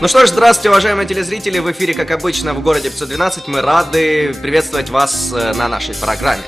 Ну что ж, здравствуйте, уважаемые телезрители. В эфире, как обычно, в городе 512. Мы рады приветствовать вас э, на нашей программе.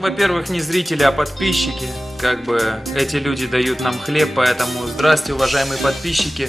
Во-первых, не зрители, а подписчики. Как бы эти люди дают нам хлеб, поэтому здравствуйте, уважаемые подписчики.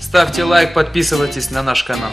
Ставьте лайк, подписывайтесь на наш канал.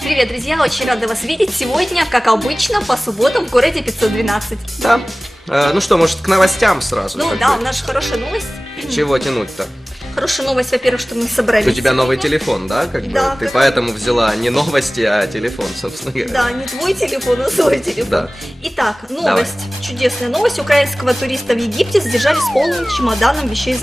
Привет, друзья! Очень рада вас видеть сегодня, как обычно, по субботам в городе 512. Да. Э, ну что, может, к новостям сразу? Ну да, бы? у нас же хорошая новость. Чего тянуть-то? Хорошая новость, во-первых, что мы собрались. У тебя новый сегодня. телефон, да? Как бы? Да, Ты как- поэтому взяла не новости, а телефон, собственно говоря. Да, не твой телефон, а свой телефон. Да. Итак, новость, чудесная новость. Украинского туриста в Египте задержали с полным чемоданом вещей из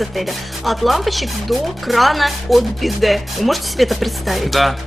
отеля. От лампочек до крана от биде. Вы можете себе это представить? Да.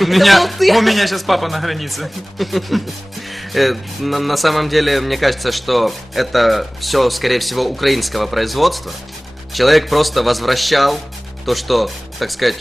У меня, ты. у меня сейчас папа на границе. Э, на самом деле, мне кажется, что это все, скорее всего, украинского производства. Человек просто возвращал то, что, так сказать,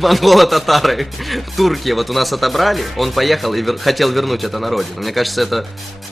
монголо-татары в Турке вот у нас отобрали. Он поехал и вер- хотел вернуть это на родину. Мне кажется, это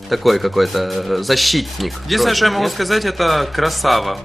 такой какой-то э, защитник. Единственное, что я могу Нет? сказать, это красава.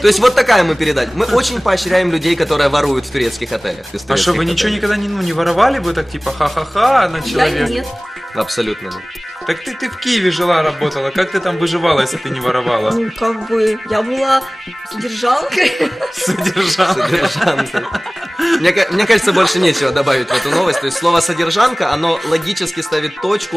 То есть вот такая мы передать. Мы очень поощряем людей, которые воруют в турецких отелях. А что, вы ничего отелей. никогда не, ну, не воровали бы так, типа, ха-ха-ха на человека? нет. Абсолютно нет. Так ты, ты в Киеве жила, работала. Как ты там выживала, если ты не воровала? Ну, как бы, я была содержанкой. Содержанка. Содержанка. Мне, мне кажется, больше нечего добавить в эту новость. То есть слово содержанка, оно логически ставит точку.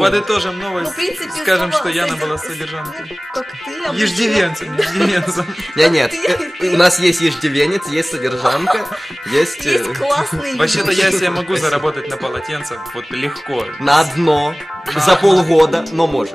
Подытожим Ну, новость. в принципе, Скажем, что Яна была содержанкой. Как ты. Еждивенцем, еждивенцем. Нет, нет. У нас есть еждивенец, есть содержанка, есть... э, Есть классные Вообще-то я себе могу заработать на полотенце вот легко. На одно за полгода, но можешь.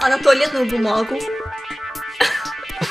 А на туалетную бумагу?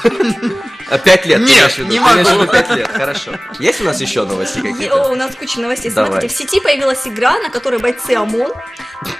А, Пять лет. Нет, не могу. пять лет, хорошо. Есть у нас еще новости какие-то? о, у нас куча новостей. Давай. Смотрите, в сети появилась игра, на которой бойцы ОМОН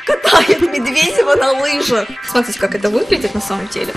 катают Медведева на лыжах. Смотрите, как это выглядит на самом деле.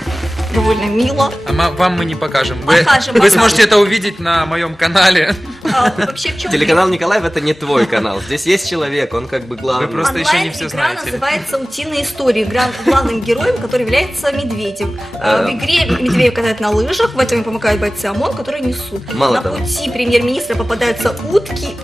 Довольно мило. А вам мы не покажем. Вы, Покажем, вы покажем. сможете это увидеть на моем канале. А, вообще, в чем Телеканал Николаев это не твой канал. Здесь есть человек, он как бы главный. Вы просто еще не все Онлайн-игра знаете. называется «Утиные истории». Главным героем, который является Медведев. А, В игре Медведев катает на лыжах, в этом ему помогают бойцы ОМОН, которые несут. Мало на того. пути премьер-министра попадаются утки,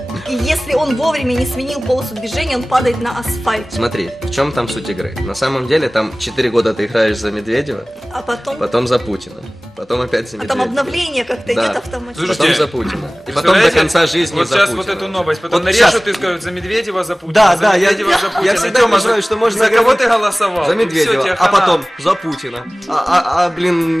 и если он вовремя не сменил полосу движения, он падает на асфальт. Смотри, в чем там суть игры? На самом деле там 4 года ты играешь за Медведева, А потом, потом за Путина, потом опять за а там Медведева. обновление как-то Да. идет автоматически. Слушайте, Потом за Путина. И потом до конца жизни Вот за сейчас Путина. вот эту новость, потом Вот нарежут щас. и скажут за Медведева, за Путина. Да, за да, я- Медведева, я- за я Путина. всегда Тёма, переживаю, за- что можно За кого ты голосовал? За Медведева, тебе а потом за Путина. А, а, а, блин,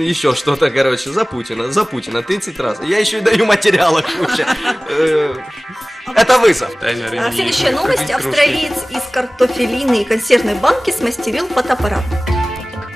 еще что-то, короче, за Путина, за Путина, 30 раз. Я еще и даю материалы куча. Это вызов. А, и- Следующая и- новость. и. Австралиец из картофелины и консервной банки смастерил фотоаппарат.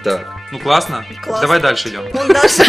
Так. Ну классно. Классно. Давай дальше идем. Он даже,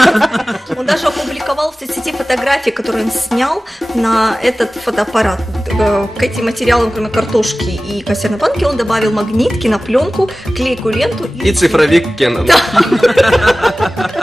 он даже опубликовал в соцсети фотографии, которые он снял на этот фотоаппарат. Э, К этим материалам, кроме картошки и консервной банки, он добавил магнитки на пленку, клейкую ленту И цифровик Canon.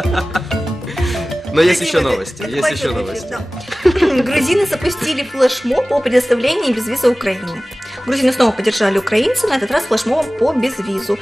Но есть еще новости, есть еще новости. Грузины запустили флешмоб по предоставлению безвиза Украине. Грузины снова поддержали украинцев, на этот раз флешмобом по безвизу.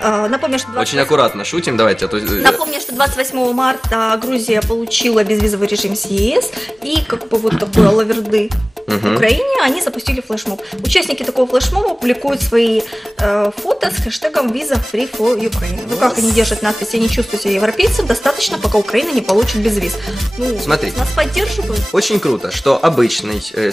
Э, Напомню, что 28 Очень аккуратно шутим, давайте, а то... э, Напомню, что 28 марта Грузия получила безвизовый режим с ЕС и как бы вот такой лаверды в Мгм. Украине они запустили флешмоб. Участники такого флешмоба публикуют свои э, фото с хэштегом Visa Free for Ukraine. В руках они держат надпись «Я не чувствую себя европейцем, достаточно, пока Украина не получит безвиз». Ну, Смотри. Нас поддерживают. Очень круто, что обычный э,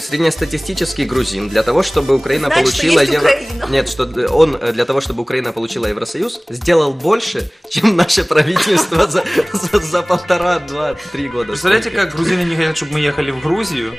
среднестатистический грузин для того, чтобы Украина Что получила есть Украина. Нет, что д- он э, для того, чтобы Украина получила Евросоюз, сделал больше, чем наше правительство за, за, за полтора, два, три года. Представляете, Сколько? как грузины не хотят, чтобы мы ехали в Грузию?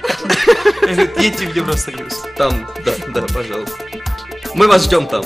Едьте в Евросоюз. Там, да, да, пожалуйста. Мы вас ждем там.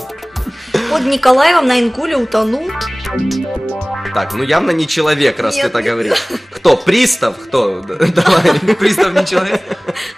Под Николаевом на Ингуле утонул. Так, ну явно не человек, раз Нет, ты так не- говоришь. Кто? Пристав? Кто? Давай. Пристав не человек.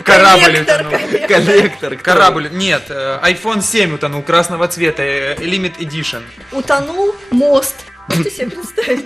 Корабль Коллектор, утонул. коллектор. Коллектор. кто? Корабль, нет, э, iPhone 7 утонул, красного цвета, э, Limited Edition. Утонул мост. Можете себе представить?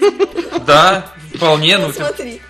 Да, вполне, ну, Ну, смотри.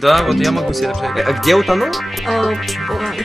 Да, вот я могу себе представить. А где утонул? Э,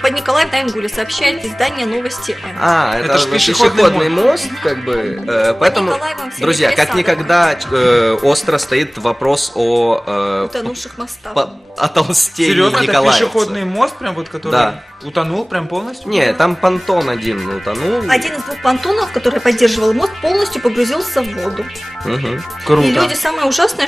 Под Николаем на Ингуле сообщает издание новости. А, это, Это ж ж пешеходный пешеходный мост, как бы. э, поэтому, друзья, как никогда э, остро стоит вопрос о э, Утонувших мостах. по- о толстении Серьезно, это пешеходный мост, прям вот который Да. утонул прям полностью? Не, там понтон один утонул. Один из двух понтонов, который поддерживал мост, полностью погрузился в воду. Мгм. Круто. И люди, самое ужасное,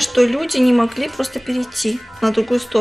что люди не могли просто перейти на другую сторону.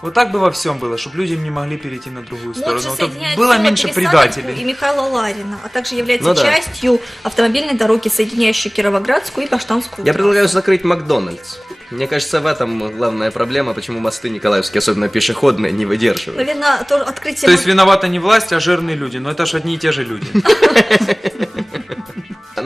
Вот так бы во всем было, чтобы люди не могли перейти на другую сторону. Вот было меньше Пересадку и предателей. Михаила Ларина, а также является Ну да. частью автомобильной дороги, соединяющей Кировоградскую и Баштанскую. Я предлагаю закрыть Макдональдс. Мне кажется, в этом главная проблема, почему мосты Николаевские, особенно пешеходные, не выдерживают. Наверное, то открытие... То есть виновата не власть, а жирные люди. Но это же одни и те же люди.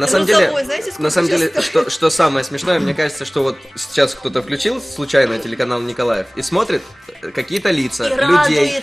На самом деле, знаете, на самом деле, что, что самое смешное, мне кажется, что вот сейчас кто-то включил случайно телеканал Николаев и смотрит э, какие-то лица И людей,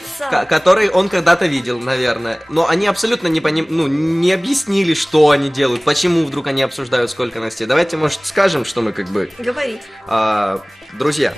которые он когда-то видел, наверное, но они абсолютно не поним, ну не объяснили, что они делают, почему вдруг они обсуждают сколько новостей. Давайте, может, скажем, что мы как бы Говорить. а, друзья,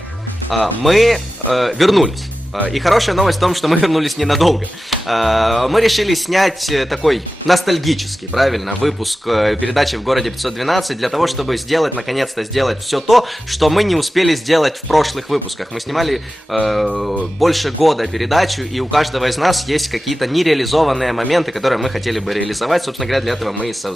а, мы э, вернулись. А, И хорошая новость в том, что мы вернулись ненадолго. А, Мы решили снять э, такой ностальгический, правильно, выпуск э, передачи в городе 512 для того, чтобы сделать, наконец-то, сделать все то, что мы не успели сделать в прошлых выпусках. Мы снимали э, больше года передачу, и у каждого из нас есть какие-то нереализованные моменты, которые мы хотели бы реализовать. Собственно говоря, для этого мы и со-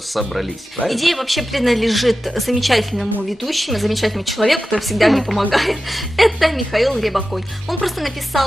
собрались. Правильно? Идея вообще принадлежит замечательному ведущему, замечательному человеку, который всегда мне помогает. Это Михаил Рябаконь. Он просто написал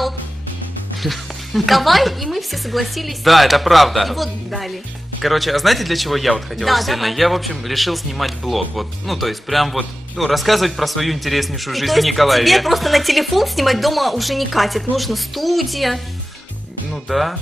«Давай», и мы все согласились. Да, это И правда. вот дали. Короче, а знаете, для чего я вот хотел Да, сильно? давай. Я, в общем, решил снимать блог. Вот, ну, то есть, прям вот, ну, рассказывать про свою интереснейшую И жизнь то в есть Николаеве. тебе просто на телефон снимать дома уже не катит. Нужна студия. Ну да.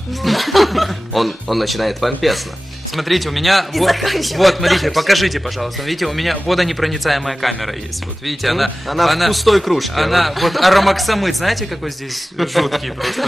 Он, он начинает помпесно. Смотрите, у меня И вот, вот, смотрите, дальше. покажите, пожалуйста. Видите, у меня водонепроницаемая камера есть. Вот видите, она, Ну, она в пустой кружке. Она вот аромаксамыт, знаете, какой здесь жуткий просто.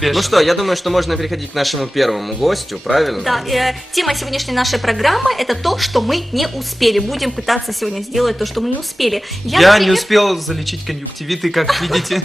Ну что, я думаю, что можно переходить к нашему первому гостю, правильно? Да, э, тема сегодняшней нашей программы – это то, что мы не успели. Будем пытаться сегодня сделать то, что мы не успели. Я, не например, успел залечить конъюнктивиты, как видите.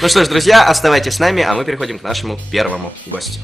Ну что ж, друзья, оставайтесь с нами, а мы переходим к нашему первому гостю.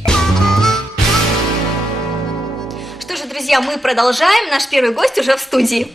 Друзья, мы продолжаем. Наш первый гость уже в студии.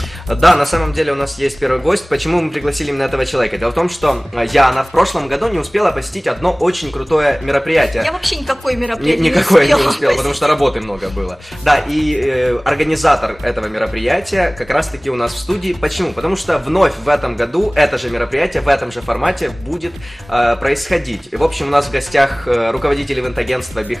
Да, на самом деле у нас есть первый гость. Почему мы пригласили именно этого человека? Дело в том, что э, Яна в прошлом году не успела посетить одно очень крутое мероприятие. Я вообще никакое Ни- мероприятие никакое не успела успел, потому что работы много было. Да, и э, организатор этого мероприятия как раз-таки у нас в студии. Почему? Потому что вновь в этом году это же мероприятие в этом же формате будет э, происходить. И, в общем, у нас в гостях э, руководитель ивент-агентства Be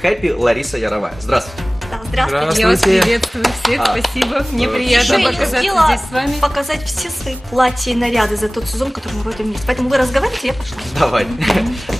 Happy Лариса Яровая. Здравствуйте. Да, здравствуйте. Здравствуйте. Я вас приветствую всех, А, спасибо. Мне приятно Женя оказаться успела здесь с вами. показать все свои платья и наряды за тот сезон, который мы вроде вместе. Поэтому вы разговариваете, я пошла. Давай.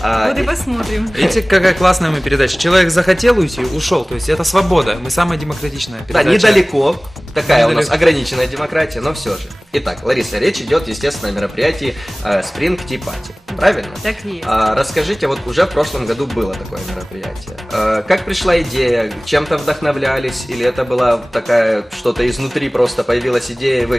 А, Вот и посмотрим. Видите, какая классная мы передача. Человек захотел уйти, ушел. То есть это свобода. Мы самая демократичная Да, передача. недалеко. Такая у нас ограниченная демократия, но все же. Итак, Лариса, речь идет, естественно, о мероприятии э, Spring Tea Party. Правильно? Так и есть. А, расскажите, вот уже в прошлом году было такое мероприятие. А, как пришла идея? Чем-то вдохновлялись? Или это была такая что-то изнутри просто появилась идея, и вы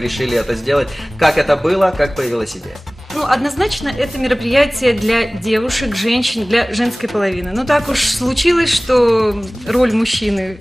решили это сделать? Как это было? Как появилась идея? Ну, однозначно, это мероприятие для девушек, женщин, для женской половины. Ну, так уж случилось, что роль мужчины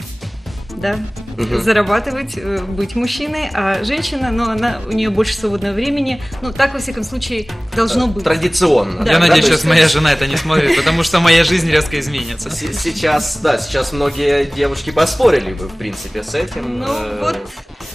да, Мгм. зарабатывать, э, быть мужчиной, а женщина, ну, она, у нее больше свободного времени, ну, так, во всяком случае, должно быть. Традиционно. Да, Я да, надеюсь, сейчас моя жена это не смотрит, потому что моя жизнь резко изменится. Сейчас, да, сейчас многие девушки поспорили бы, в принципе, с этим. Ну, э, вот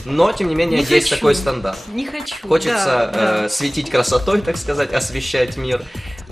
Но, тем не менее, не есть хочу. такой стандарт. Не хочу. Хочется да, да. э, светить красотой, так сказать, освещать мир.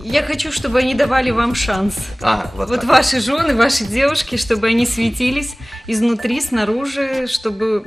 Я хочу, чтобы они давали вам шанс. А, вот, Вот так. ваши жены, ваши девушки, чтобы они светились изнутри, снаружи, чтобы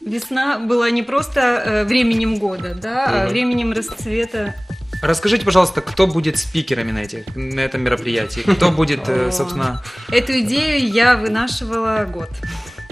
весна была не просто э, временем года, да, а временем расцвета. Расскажите, пожалуйста, кто будет спикерами на, этих, на этом мероприятии? Кто будет, э, собственно... Эту идею я вынашивала год.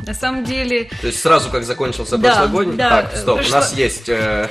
На самом деле, То есть сразу, как закончился Да, прошлый год, да, так, стоп, пришло- у нас есть... э,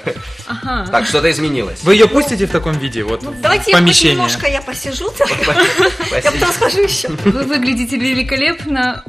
ага. так, что-то изменилось. Вы ее пустите в таком виде, вот, Ну, в давайте хоть помещение? немножко я посижу. Я потом скажу еще. Вы выглядите великолепно,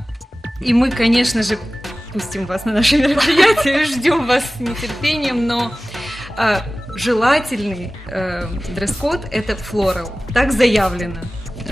и мы, конечно же, пустим вас на наше мероприятие, ждем вас с нетерпением, но а, желательный э, дресс-код это флорал. Так заявлено.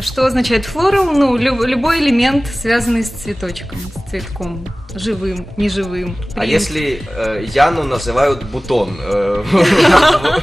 Что означает флорал? Ну, люб- любой элемент, связанный с цветочком, с цветком, живым, неживым. А принт. если э, Яну называют бутон э,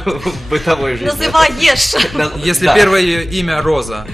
в бытовой жизни? Называешь. На- Если первое имя Роза.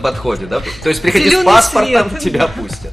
Подходит, да? То есть приходи с паспортом, тебя пустят.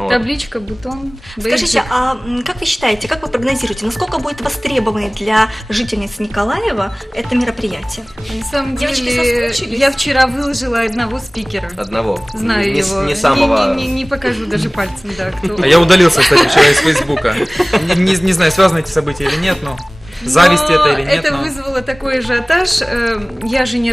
Вот. Табличка, бутон. Скажите, бейджик. а м, как вы считаете, как вы прогнозируете, насколько будет востребованной для жительниц Николаева это мероприятие? На самом Девочки деле, я вчера выложила одного спикера. Одного. Знаю не, его. Не самого... Не, не- не покажу даже пальцем, да, кто. А я удалился, кстати, вчера из Фейсбука. Не, не- не знаю, связаны эти события или нет, но зависть Но это или нет. Это но- вызвало такой ажиотаж. Э, Я же не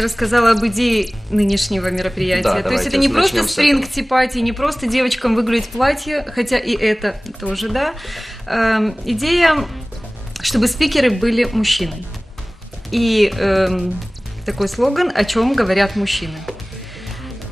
рассказала об идее нынешнего мероприятия. Да, То есть это не просто спринг типати, не просто девочкам выглядеть в платье, хотя и это тоже, да. Эм, Идея, чтобы спикеры были мужчины. И эм, такой слоган, о чем говорят мужчины.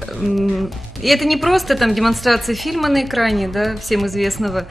Эм, И это не просто там демонстрация фильма на экране, да, всем известного.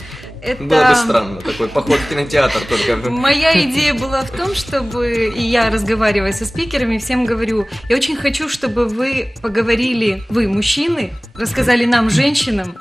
Это... Было бы странно, такой поход в кинотеатр только. Моя идея была в том, чтобы, и я разговаривая со спикерами, всем говорю, я очень хочу, чтобы вы поговорили, вы, мужчины, рассказали нам, женщинам,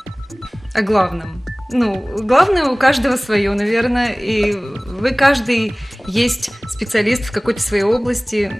о главном. Ну, главное у каждого свое, наверное, и вы каждый есть специалист в какой-то своей области.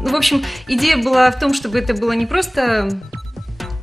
Ну, в общем, идея была в том, чтобы это было не просто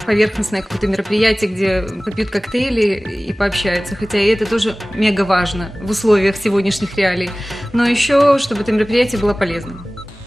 поверхностное какое-то мероприятие, где попьют коктейли и пообщаются, хотя и это тоже мега важно в условиях сегодняшних реалий, но еще, чтобы это мероприятие было полезным.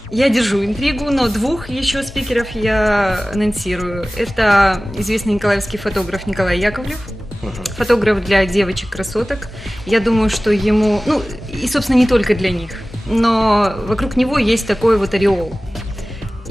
Я держу интригу, но двух еще спикеров я анонсирую. Это известный николаевский фотограф Николай Яковлев, фотограф для девочек-красоток. Я думаю, что ему, ну, и, собственно, не только для них, но вокруг него есть такой вот ореол.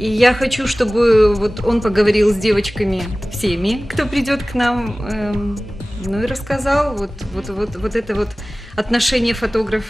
И я хочу, чтобы вот он поговорил с девочками всеми, кто придет к нам, эм, ну и рассказал вот, вот, вот, вот это вот отношение фотограф.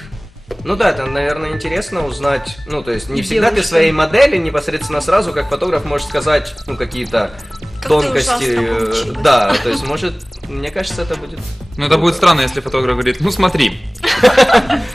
Ну да, это, наверное, интересно узнать. Ну, то есть не И всегда ты девушка. своей модели непосредственно сразу, как фотограф, можешь сказать, ну, какие-то Как тонкости. э. Да, то есть, может, мне кажется, это будет. Ну это будет странно, если фотограф говорит, ну смотри,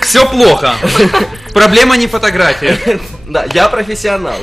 все плохо, проблема не фотография. Да, я профессионал.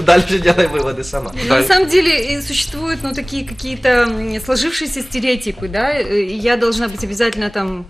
Дальше делай выводы сама. На самом деле существуют ну, такие какие-то сложившиеся стереотипы, да, я должна быть обязательно там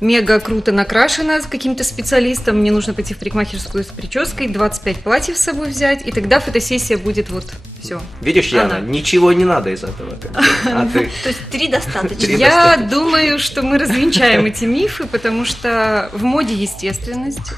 мега круто накрашена с каким-то специалистом, мне нужно пойти в парикмахерскую с прической, 25 платьев с собой взять, и тогда фотосессия будет вот все. Видишь, Яна, Она. ничего не надо из этого. А ты То есть три достаточно. Я думаю, что мы развенчаем эти мифы, потому что в моде естественность.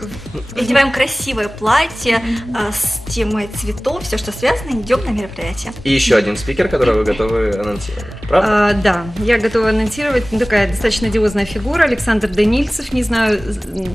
Одеваем красивое платье а, с темой цветов, все, что связано, идем на мероприятие. И еще один спикер, которого вы готовы анонсировать. Правда? А, да, я готова анонсировать. Ну, такая достаточно одиозная фигура. Александр Данильцев. Не знаю,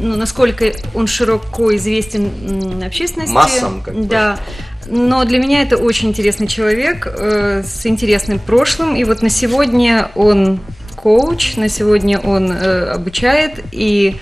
ну, насколько он широко известен общественности. Массам, как бы. Да. Но для меня это очень интересный человек э, с интересным прошлым. И вот на сегодня он коуч, на сегодня он э, обучает. И,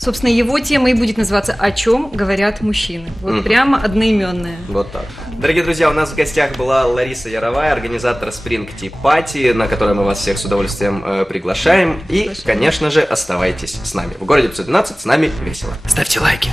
собственно, его тема и будет называться «О чем говорят мужчины». Вот Мгм. прямо одноименная. Вот так. Дорогие друзья, у нас в гостях была Лариса Яровая, организатор Spring Tea Party, на которой мы вас всех с удовольствием э, приглашаем. И, Приглашаем. конечно же, оставайтесь с нами. В городе 512 с нами весело. Ставьте лайки.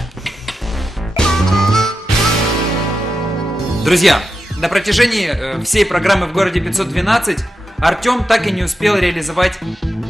Друзья, на протяжении э, всей программы в городе 512 Артем так и не успел реализовать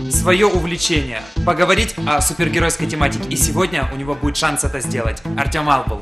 свое увлечение, поговорить о супергеройской тематике. И сегодня у него будет шанс это сделать. Артем Албул.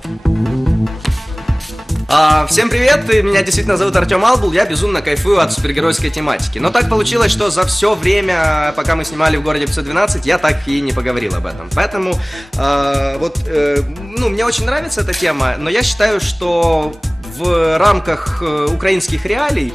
А, всем привет, меня действительно зовут Артем Албул, я безумно кайфую от супергеройской тематики. Но так получилось, что за все время, пока мы снимали в городе 512, я так и не поговорил об этом. Поэтому, э, вот, э, ну, мне очень нравится эта тема, но я считаю, что в рамках э, украинских реалий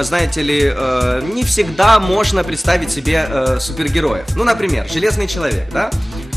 знаете ли, э, не всегда можно представить себе э, супергероев. Ну, например, Железный человек, да?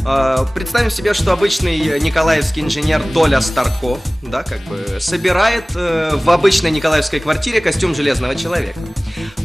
Э, Представим себе, что обычный николаевский инженер Толя Старков, да, как бы, собирает э, в обычной николаевской квартире костюм Железного человека.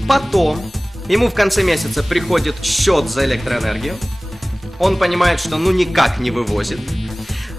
Потом ему в конце месяца приходит счет за электроэнергию. Он понимает, что ну никак не вывозит.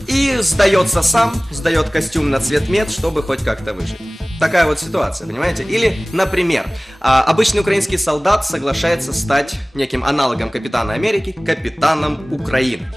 И сдается сам, сдает костюм на цвет мед, чтобы хоть как-то выжить. Такая вот ситуация, понимаете? Или, например, а, обычный украинский солдат соглашается стать неким аналогом капитана Америки, капитаном Украины.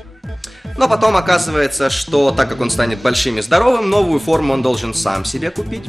Но потом оказывается, что так как он станет большим и здоровым, новую форму он должен сам себе купить.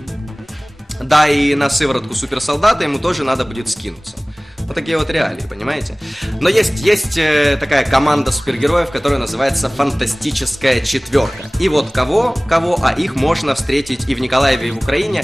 Да, и на сыворотку суперсолдата ему тоже надо будет скинуться. Вот такие вот реалии, понимаете? Но есть, есть э, такая команда супергероев, которая называется Фантастическая Четверка. И вот кого, кого, а их можно встретить и в Николаеве, и в Украине.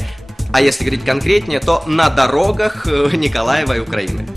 А если говорить конкретнее, то на дорогах э, Николаева и Украины.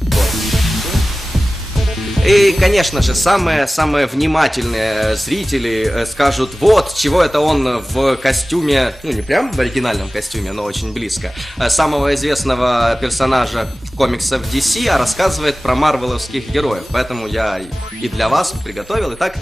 И, конечно же, самые-самые внимательные зрители э, скажут, вот, чего это он в костюме, ну, не прям в оригинальном костюме, но очень близко, э, самого известного персонажа комиксов DC, а рассказывает про марвеловских героев. Поэтому я и для вас приготовил. Итак,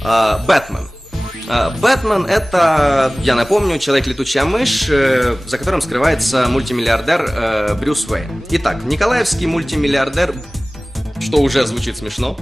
э, Бэтмен. Э, Бэтмен это, я напомню, человек-летучая мышь, э, за которым скрывается мультимиллиардер э, Брюс Уэйн. Итак, Николаевский мультимиллиардер что уже звучит смешно,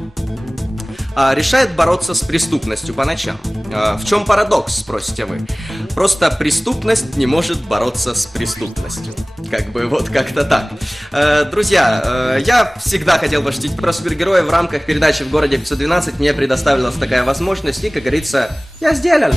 а, решает бороться с преступностью по ночам. А, в чем парадокс, спросите вы? Просто преступность не может бороться с преступностью. Как бы вот как-то так. Э, друзья, я всегда хотел пошутить про супергероя в рамках передачи в городе 512. Мне предоставилась такая возможность, и, как говорится, я сделал.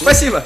Спасибо.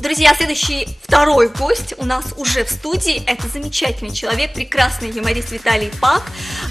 Друзья, следующий второй гость у нас уже в студии. Это замечательный человек, прекрасный юморист Виталий Пак.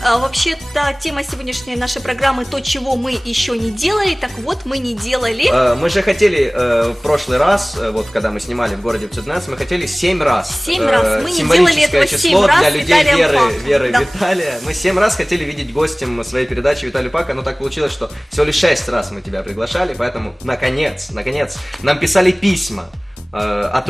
А, вообще-то тема сегодняшней нашей программы «То, чего мы еще не делали». Так вот, мы не делали. Э, мы же хотели э, в прошлый раз, э, вот когда мы снимали в городе 15, мы хотели 7 раз. 7 раз. Мы не делали этого 7 раз для людей Виталием Веры, Паком. Веры Да. Виталия. Мы 7 раз хотели видеть гостем своей передачи Виталия Пака, но так получилось, что всего лишь 6 раз мы тебя приглашали, поэтому наконец, наконец, нам писали письма. Э, от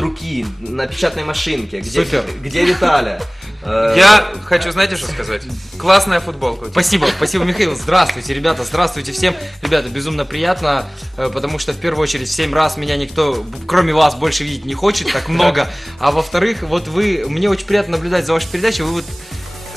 руки на печатной машинке, где, Супер. где Виталя. Э, Я хочу, знаете, что сказать? Классная футболка. Спасибо, спасибо, Михаил. Здравствуйте, ребята, здравствуйте всем. Ребята, безумно приятно, э, потому что в первую очередь в 7 раз меня никто, кроме вас, больше видеть не хочет, так много. А во-вторых, вот вы, мне очень приятно наблюдать за вашей передачей. Вы вот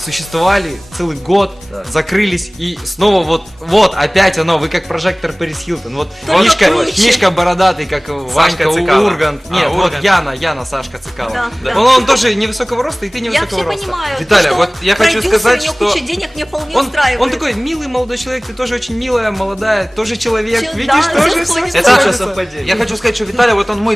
существовали целый год, Да. закрылись и снова вот, вот опять оно, вы как прожектор Пэрис Хилтон. Вот Только Мишка, круче. Мишка бородатый, как Ванька Цикало. Ургант. А, Нет, вот Ургант. Яна, Яна, Сашка Цикало. Да, да. Он, он тоже невысокого роста, и ты Я невысокого все роста. понимаю. То, Виталя, что вот он я хочу сказать, у него что куча денег мне вполне Он, устраивает. он такой милый молодой человек, ты тоже очень милая, молодая, тоже человек, Чел- видишь, да, тоже все. Это Что совпадение? Я хочу сказать, что Виталий, вот он мой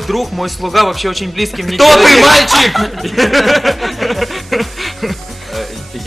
друг, мой слуга, вообще очень близкий мне Кто ты, мальчик?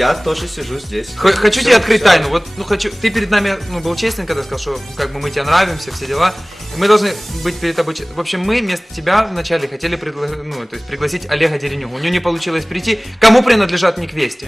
я тоже сижу здесь. Х- Хочу Всё, тебе открыть всё. тайну. Вот, ну хочу. Ты перед нами, ну, был честен, когда сказал, что как бы мы тебе нравимся, все дела. И мы должны быть перед тобой. В общем, мы вместо тебя вначале хотели предла- ну, то есть пригласить Олега Деренюгу. У него не получилось прийти. Кому принадлежат Никвести?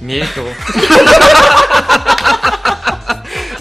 Мелькову.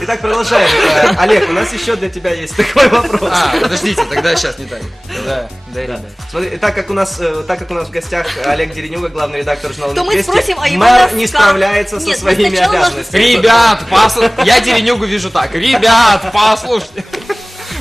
Итак, продолжаем. Э, Олег, у нас еще для тебя есть такой вопрос. А, подождите, тогда сейчас не так. Да, да, ребят. Смотри, так как у нас, э, так как у нас в гостях Олег Деренюга, главный редактор журнала То мы спросим о его мэр не справляется со мы своими обязанностями. Ребят, послушайте, я Деренюгу вижу так. Ребят, послушайте.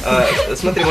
Э, Смотри,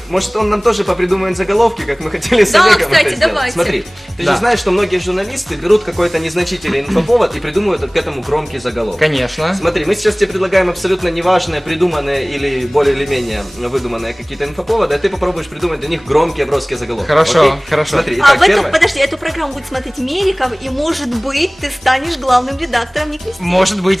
может, он нам тоже попридумает заголовки, как мы хотели с Да, кстати, давайте. Смотри, ты же знаешь, что многие журналисты берут какой-то незначительный инфоповод и придумывают к этому громкий заголовок. Конечно. Смотри, мы сейчас тебе предлагаем абсолютно неважные, придуманные или более или менее выдуманные какие-то инфоповоды, а ты попробуешь придумать для них громкие, броские заголовки. Хорошо, хорошо. Смотри, А итак, в первое. подожди, эту программу будет смотреть Мериков, и может быть ты станешь главным редактором Никвести. Может быть,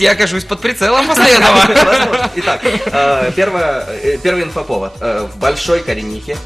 я окажусь под прицелом постоянного. Итак, э, первое, э, первый инфоповод. Э, В большой коренихе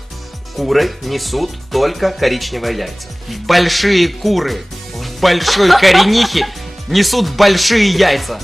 куры несут только коричневые яйца. Большие куры в большой коренихе несут большие яйца.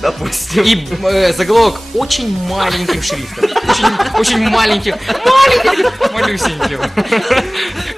Допустим. И э, заголовок очень маленьким шрифтом. Очень, очень маленьким. Маленьким. Малюсеньким.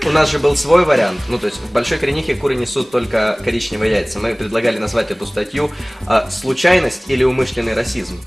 У нас же был свой вариант. Ну, то есть в большой коренихе куры несут только коричневые яйца. Мы предлагали назвать эту статью а, «Случайность или умышленный расизм».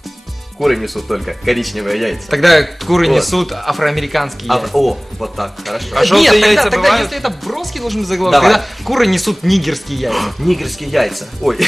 Куры несут только коричневые яйца. Тогда куры Вот. несут афроамериканские А, яйца. о, вот так, хорошо. А желтые Нет, тогда, яйца тогда бывают? если это броский должен быть заголовок, Давай. тогда куры несут нигерские яйца. Нигерские яйца. Ой.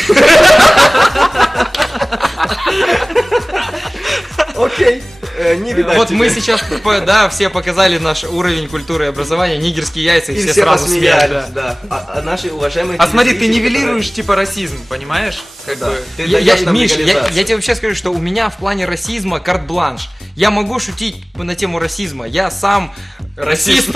Окей. Э, Не видать Вот мы сейчас, да, все показали наш уровень культуры и образования, нигерские яйца, и, И все, все сразу смеялись. да. А, а наши уважаемые А смотри, ты нивелируешь типа расизм, понимаешь? Как Да. бы. Ты Я, даешь я- нам Миш, я, я тебе вообще скажу, что у меня в плане расизма карт-бланш. Я могу шутить на тему расизма. Я сам Расист.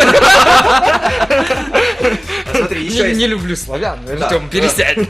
Смотри, еще Не есть... не люблю славян. Да. Артем, пересядь.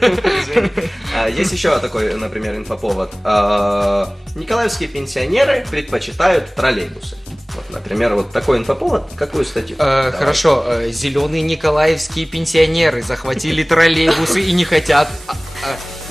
А, Есть еще такой, например, инфоповод. А, Николаевские пенсионеры предпочитают троллейбусы. Вот, например, вот такой инфоповод. Какую статью? Э. Хорошо, э, зеленые николаевские пенсионеры захватили троллейбусы и не хотят... а,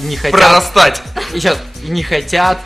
Не хотят... Прорастать. И сейчас, не хотят...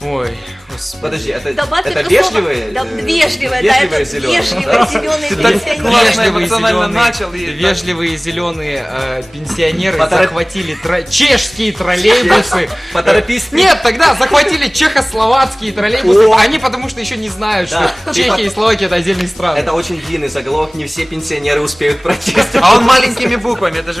Ой, господи. Подожди, это, Добавь это вежливые? Да, э, вежливые, да, вежливые это да? зеленые пенсионеры. Вежливые начал вежливые зеленые э, пенсионеры захватили чешские троллейбусы. Поторопись. Нет, тогда захватили чехословацкие троллейбусы. Они потому что еще не знают, что Чехия и Словакия это отдельные страны. Это очень длинный заголовок, не все пенсионеры успеют прочесть. А он маленькими буквами, это же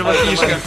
его фишка.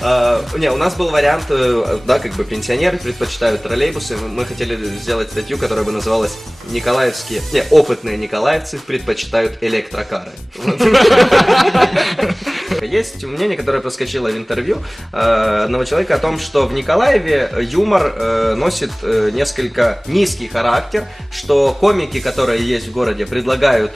А, Не, у нас был вариант, э, да, как бы пенсионеры предпочитают троллейбусы. Мы хотели сделать статью, которая бы называлась «Николаевские, не, опытные николаевцы предпочитают электрокары». Есть мнение, которое проскочило в интервью э, одного человека о том, что в Николаеве юмор э, носит э, несколько низкий характер, что комики, которые есть в городе, предлагают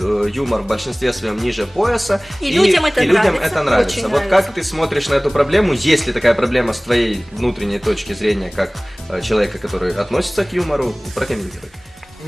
э, юмор в большинстве своем ниже пояса. И людям это и людям нравится, это нравится. очень Вот нравится. как ты смотришь на эту проблему? Есть ли такая проблема с твоей внутренней точки зрения, как э, человека, который относится к юмору? Прокомментируй.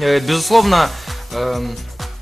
Э, Безусловно, эм,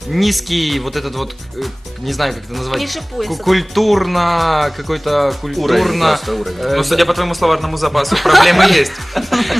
низкий вот этот вот, э, не знаю, как это назвать, Ниже пояса. ку- культурно, какой-то Уровень, культурно... просто уровень. э, Ну, судя по твоему словарному запасу, проблемы есть.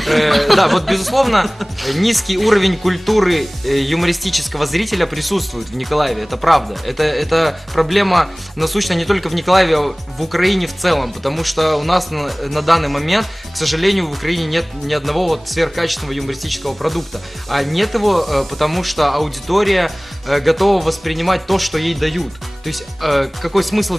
Э, Да, вот безусловно, низкий уровень культуры э, юмористического зрителя присутствует в Николаеве, это правда. Это, это проблема насущна не только в Николаеве, а в Украине в целом, потому что у нас на, на данный момент, к сожалению, в Украине нет ни одного вот сверхкачественного юмористического продукта. А нет его, потому что аудитория готова воспринимать то, что ей дают. То есть, э, какой смысл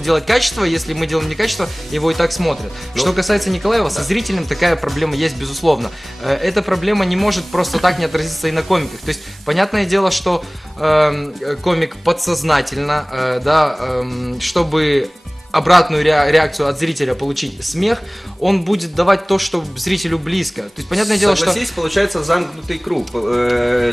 делать качество, если мы делаем некачество, его и так смотрят. Ну, что касается Николаева, со зрителем такая проблема есть, безусловно. Э, Эта проблема не может просто так не отразиться и на комиках. То есть, понятное дело, что эм, э, комик подсознательно, э, да, эм, чтобы обратную ре- реакцию от зрителя получить смех, он будет давать то, что зрителю близко. То есть, понятное дело, что... Согласись, получается замкнутый круг. Э,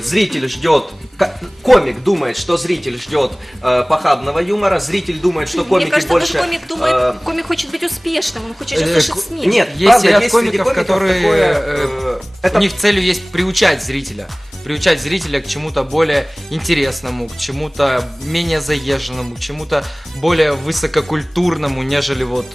Зритель ждет, ко- комик думает, что зритель ждет э, похабного юмора, зритель думает, что комики Мне кажется, больше... комик думает, э, комик хочет быть успешным, он хочет услышать смех. Нет, Есть правда, ряд есть комиков, комиков которые, такое, это У них целью есть приучать зрителя. Приучать зрителя к чему-то более интересному, к чему-то менее заезженному, к чему-то более высококультурному, нежели вот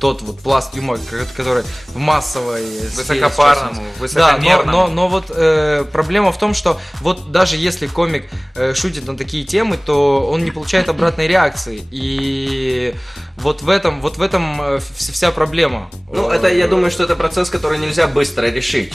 тот вот пласт юмора, ко- который в массовой Высокопарному, есть. Да, но, высокомерному. но, но вот э, проблема в том, что вот даже если комик э, шутит на такие темы, то он не получает обратной реакции. И вот в этом, вот в этом э, вс- вся проблема. Ну, это, я думаю, что это процесс, который нельзя быстро решить.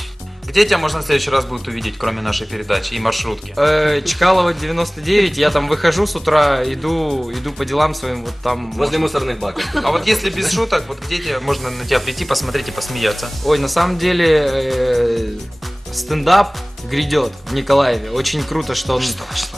Где тебя можно в следующий раз будет увидеть, кроме нашей передачи и маршрутки? Э, Чкалова 99, я там выхожу с утра, иду, иду по делам своим, вот там. Возле мусорных баков. А вот если без шуток, вот где тебе можно на тебя прийти, посмотреть и посмеяться? Ой, на самом деле э, стендап грядет в Николаеве. Очень круто, что он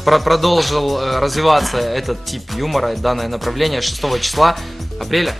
про- продолжил э, развиваться этот тип юмора, данное направление 6 числа апреля.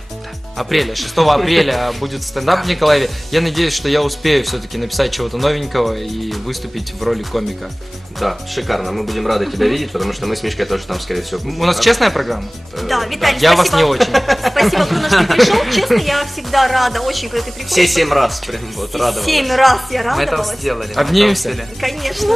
Апреля, 6 апреля будет стендап в Николаеве. Я надеюсь, что я успею все-таки написать чего-то новенького и выступить в роли комика. Да, шикарно. Мы будем рады тебя видеть, потому что мы с Мишкой тоже там, скорее всего, будем. У нас честная программа? Да, Виталий, Я вас не очень. Спасибо, Бруно, что пришел. Честно, я всегда рада, очень, когда ты приходишь. Все семь раз прям вот радовалась. Семь раз я Мы это радовалась. сделали. Обнимемся? Конечно.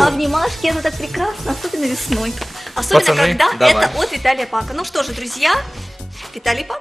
А обнимашки это так прекрасно, особенно весной. Особенно, Пацаны, когда давай. это от Виталия Пака. Ну что же, друзья, Виталий Пак.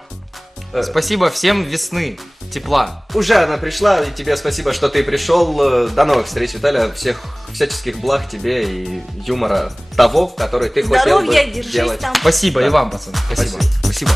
Спасибо всем весны, тепла. Уже она пришла, и тебе спасибо, что ты пришел. Э, До новых встреч, Виталия. Всех всяческих благ тебе и юмора того, который ты хотел бы Здоровья, держись делать. там. Спасибо Да. и вам, пацаны. Спасибо. Спасибо.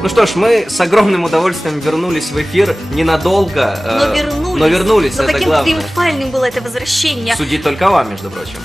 Ну что ж, мы с огромным удовольствием вернулись в эфир ненадолго. э, Но вернулись. Но вернулись, Но это каким главное. триумфальным было это возвращение. Судить только вам, между прочим.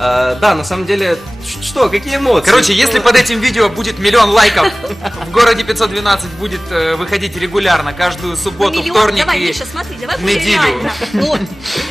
Э, да, на самом деле, что, какие эмоции? Короче, если Ну, под этим видео будет миллион лайков, в городе 512 будет э, выходить регулярно, каждую Ну, субботу, миллион, вторник давай, и... Миша, смотри, давай неделю. реально. Ну,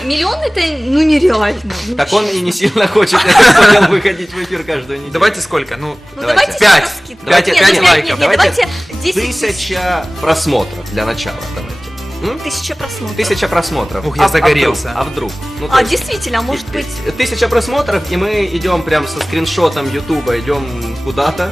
миллион это, ну, нереально. Ну, Так он и не сильно хочет, я так понял, выходить в эфир каждую неделю. Давайте сколько? Ну, Ну, давайте. давайте, Пять. Давайте пять ну, лайков. нет, нет, Давайте давайте 10 тысяч. Тысяча просмотров для начала, давайте. М? Тысяча просмотров. Тысяча просмотров. Ух, я А- загорелся. А вдруг? А вдруг? Ну, А, есть, действительно, а может быть... Тысяча просмотров, и мы идем прям со скриншотом Ютуба, идем куда-то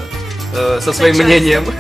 э, со своим часть. мнением.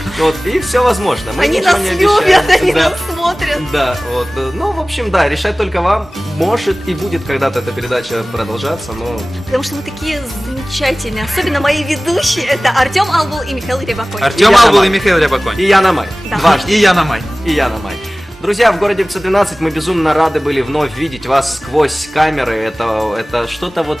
Вот, и все возможно. Мы Они нас не любят, они Да. нас смотрят. Да, вот. Ну, в общем, да, решать только вам. Может и будет когда-то эта передача продолжаться, но Потому что мы такие замечательные. Особенно мои ведущие. Это Артем Албул и Михаил Рябаконь. Артем я Албул и Михаил Рябаконь. и Яна Май. Да. Дважды. И Яна Май. И Яна Май. Друзья, в городе 512 мы безумно рады были вновь видеть вас сквозь камеры. Это, это что-то вот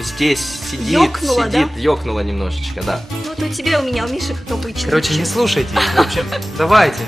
здесь сидит, Ёкнуло, сидит, ёкнуло немножечко, да. Ну, вот у тебя, у меня, у Миши, как обычно. Короче, не слушайте. В общем, давайте.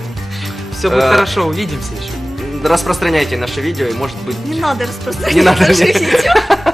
Все будет Э, хорошо, увидимся еще. Распространяйте наше видео и, может быть... Не надо распространять Не надо, наши нет. видео.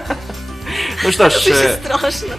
Ну что ж, э,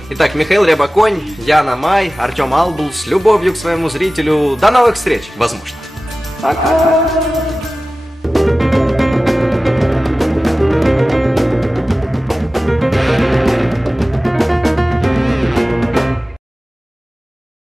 итак, Михаил Рябаконь, Яна Май, Артем Албул с любовью к своему зрителю. До новых встреч, возможно. Пока.